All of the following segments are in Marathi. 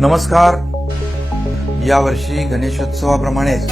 नमस्कार. यावर्षी गणेशोत्सवाप्रमाणेच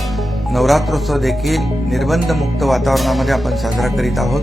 नवरात्रोत्सव देखील निर्बंध मुक्त वातावरणामध्ये आपण साजरा करीत आहोत.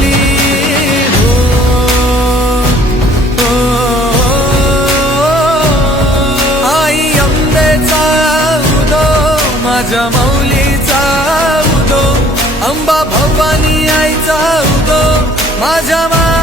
जाऊ आईचा माझ्या मा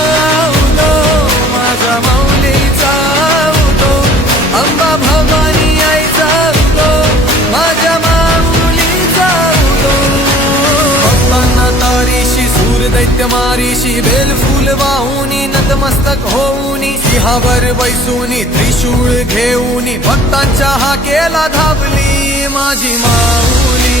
कुमारीशी मारीशी बेल फुल वाहुनी नतमस्तक होऊनी सिंहावर बैसूनी त्रिशूळ घेऊनी भक्तांच्या हा केला धावली माझी माऊली.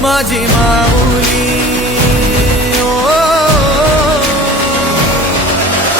माझी माऊली. ओ,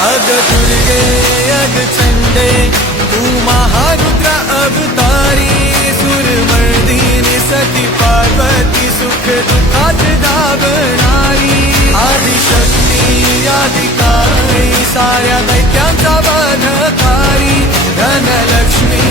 अग दुर्गे अग चंडे दाबणारी आदिशक्ती आदिकारी साऱ्या दैत्यांचा वधकारी धनलक्ष्मी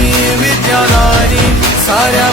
विद्याधारी साऱ्या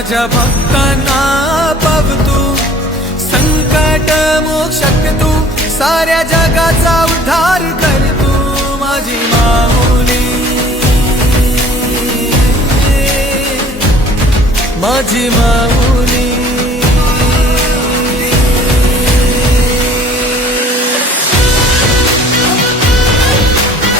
माझ्या भक्तांना पावतू. संकट मोक्षक तू साऱ्या जगाचा उद्धार कर तू माझी माऊली माझी माऊली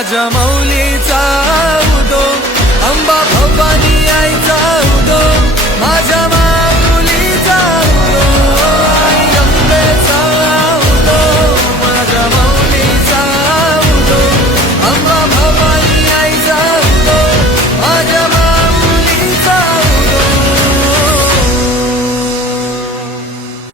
माझ्या माऊलीचा उदो. अंबा भवानी